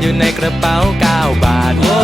อยู่ในกระเป๋าเก้าบาทโอ้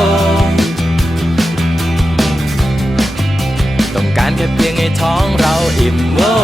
ต้องการแค่เพียงให้ท้องเราอิ่มโอ้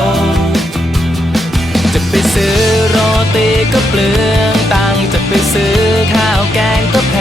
จะไปซื้อโรตีก็เปลืองตังค์จะไปซื้อข้าวแกงก็แพ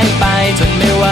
งไปจนไม่ไหว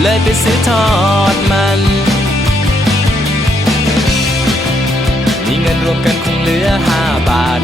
เลยไปซื้อทอดมัน มีเงินรวมกันคงเหลือห้าบาท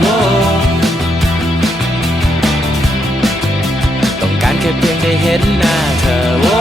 ค่เพียงได้เห็นหน้าเธอโอ้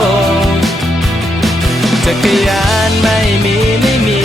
จักรยานไม่มีไม่มี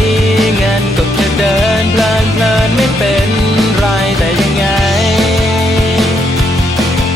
เงินก็แค่เดินเพลินเพลินไม่เป็นไรแต่ยังไง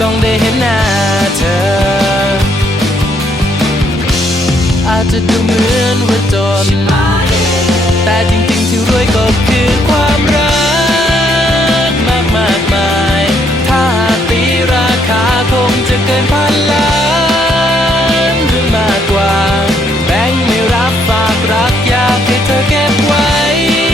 ต้องได้เห็นหน้าเธอ อาจจะดูเหมือนว่าจนแต่จริงๆที่รวยก็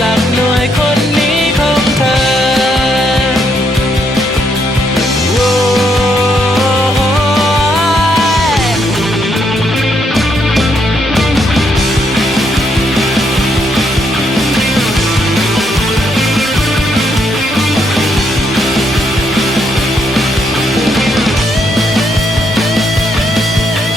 จา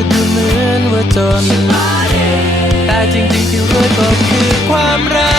จะดูเหมือนว่าจน แต่จริงๆที่รวยก็คือความรั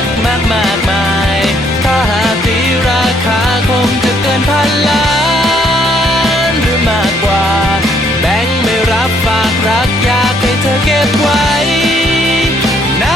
ก มากมากมายถ้าหากตีราคาคงจะเกินพันล้านหรือมากกว่า แบงค์ไม่รับฝากรักอยากให้เธอเก็บไว้ ใน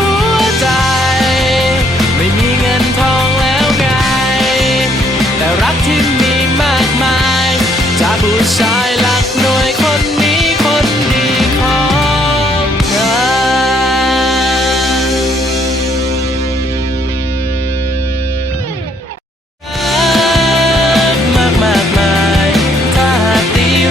หัวใจ ไม่มีเงินทองแล้วไง แต่รักที่